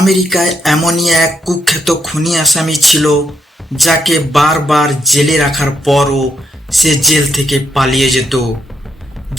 আমেরিকায় এমনই এক কুখ্যাত খুনি আসামি ছিল, যাকে বারবার জেলে রাখার পরও সে জেল থেকে পালিয়ে যেত,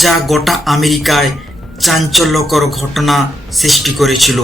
যা গোটা আমেরিকায় চাঞ্চল্যকর ঘটনা সৃষ্টি করেছিল।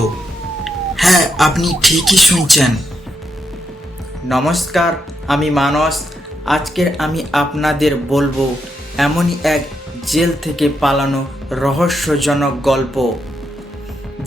হ্যাঁ আপনি ঠিকই শুনছেন। নমস্কার, আমি মানস। আজকের আমি আপনাদের বলব, এমনই এক জেল থেকে পালানো রহস্যজনক গল্প।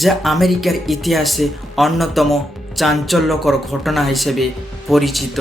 যা আমেরিকার ইতিহাসে অন্যতম চাঞ্চল্যকর ঘটনা হিসেবে পরিচিত।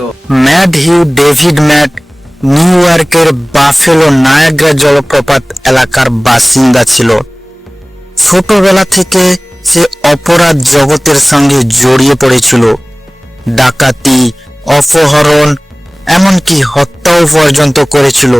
Mad Hugh David Matt New ইয়র্কের বাফেলো নায়াগ্রা জলপ্রপাত এলাকার বাসিন্দা ছিল। ছোটবেলা থেকে সে অপরাধ জগতের সঙ্গে জড়িয়ে পড়েছিল। ডাকাতি, অপহরণ, এমনকি হত্যাও পর্যন্ত করেছিল।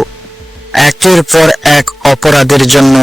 একের পর এক অপরাধের জন্য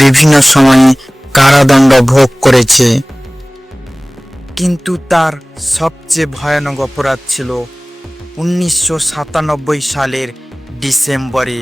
বিভিন্ন সময়ে কারাদণ্ড ভোগ করেছে। কিন্তু তার সবচেয়ে ভয়ানক অপরাধ ছিল উনিশশো সাতানব্বই সালের ডিসেম্বরে।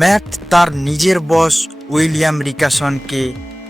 ম্যাট তার নিজের বস উইলিয়াম রিকাসনকে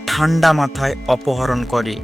ঠান্ডা মাথায় অপহরণ করে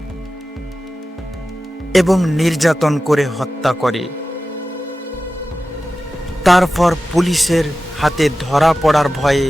এবং নির্যাতন করে হত্যা করে। তারপর পুলিশের হাতে ধরা পড়ার ভয়ে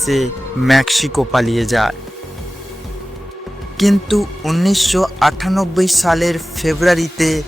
সে মেক্সিকো পালিয়ে যায়। কিন্তু উনিশশো আটানব্বই সালের ফেব্রুয়ারিতে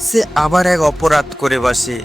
সে আবার এক অপরাধ করে বসে।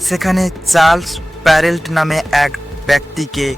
সেখানে চার্লস প্যারেল্ট নামে এক ব্যক্তিকে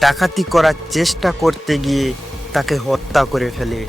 ডাকাতি করার চেষ্টা করতে গিয়ে তাকে হত্যা করে ফেলে।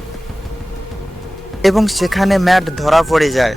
এবং সেখানে ম্যাট ধরা পড়ে যায়।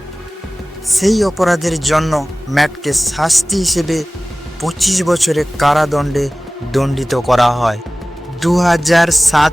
সেই অপরাধের জন্য ম্যাটকে শাস্তি হিসেবে পঁচিশ বছরের কারাদণ্ডে দণ্ডিত করা হয়। দু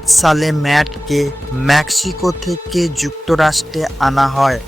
সালে ম্যাটকে মেক্সিকো থেকে যুক্তরাষ্ট্রে আনা হয়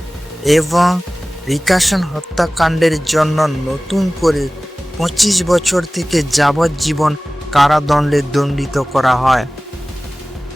এবং রিকাশন হত্যাকাণ্ডের জন্য নতুন করে পঁচিশ বছর থেকে যাবজ্জীবন কারাদণ্ডে দণ্ডিত করা হয়।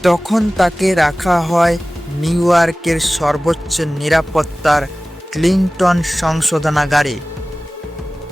তখন তাকে রাখা হয় নিউ ইয়র্কের সর্বোচ্চ নিরাপত্তার ক্লিংটন সংশোধনাগারে।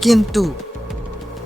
কিন্তু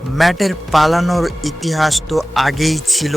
ম্যাটের পালানোর ইতিহাস তো আগেই ছিল।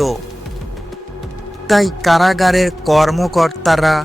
তাই কারাগারের কর্মকর্তারা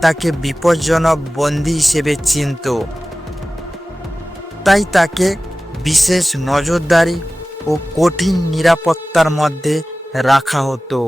তাকে বিপজ্জনক বন্দী হিসেবে চিনত। তাই তাকে বিশেষ নজরদারি ও কঠিন নিরাপত্তার মধ্যে রাখা হতো।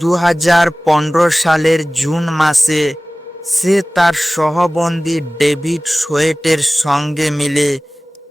দু হাজার পনেরো সালের জুন মাসে সে তার সহবন্দী ডেভিড সোয়েটের সঙ্গে মিলে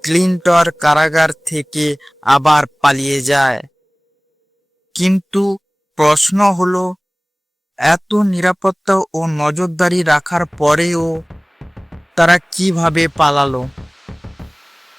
ক্লিন্টর কারাগার থেকে আবার পালিয়ে যায়। কিন্তু প্রশ্ন হলো, এত নিরাপত্তা ও নজরদারি রাখার পরেও তারা কীভাবে পালালো?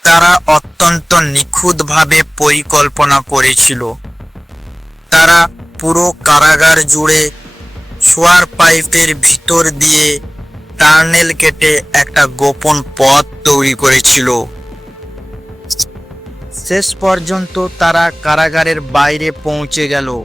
তারা অত্যন্ত নিখুঁতভাবে পরিকল্পনা করেছিল। তারা পুরো কারাগার জুড়ে সোয়ার পাইপের ভিতর দিয়ে টার্নেল কেটে একটা গোপন পথ তৈরি করেছিল। শেষ পর্যন্ত তারা কারাগারের বাইরে পৌঁছে গেল।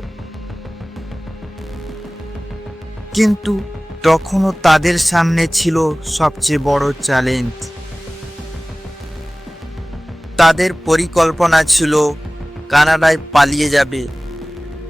কিন্তু তখনও তাদের সামনে ছিল সবচেয়ে বড় চ্যালেঞ্জ। তাদের পরিকল্পনা ছিল, কানাডায় পালিয়ে যাবে।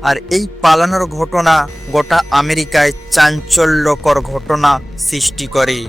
আর এই পালানোর ঘটনা গোটা আমেরিকায় চাঞ্চল্যকর ঘটনা সৃষ্টি করে।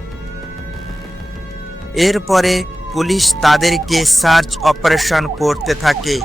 এরপরে পুলিশ তাদেরকে সার্চ অপারেশন করতে থাকে।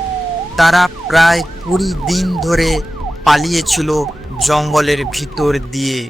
তারা প্রায় কুড়ি দিন ধরে পালিয়েছিল জঙ্গলের ভিতর দিয়ে।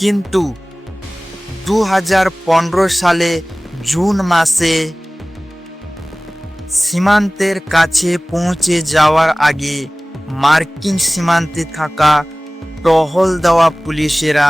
কিন্তু দু হাজার পনেরো সালে জুন মাসে সীমান্তের কাছে পৌঁছে যাওয়ার আগে মার্কিন সীমান্তে থাকা টহল দেওয়া পুলিশেরা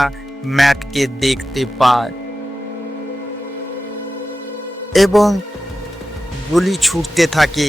ম্যাটকে দেখতে পায়। এবং গুলি ছুটতে থাকে।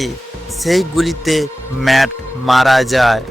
সেই গুলিতে ম্যাট মারা যায়।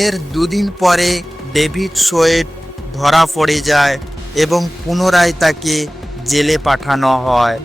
এর দুদিন পরে ডেভিড সোয়েট ধরা পড়ে যায় এবং পুনরায় তাকে জেলে পাঠানো হয়।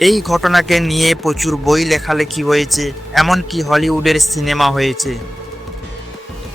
এই ঘটনাকে নিয়ে প্রচুর বই লেখালেখি হয়েছে, এমনকি হলিউডের সিনেমা হয়েছে।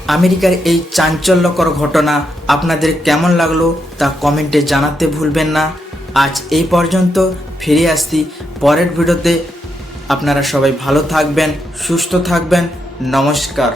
আমেরিকার এই চাঞ্চল্যকর ঘটনা আপনাদের কেমন লাগল তা কমেন্টে জানাতে ভুলবেন না। আজ এই পর্যন্ত ফিরে আসছি পরের ভিডিওতে। আপনারা সবাই ভালো থাকবেন সুস্থ থাকবেন। নমস্কার।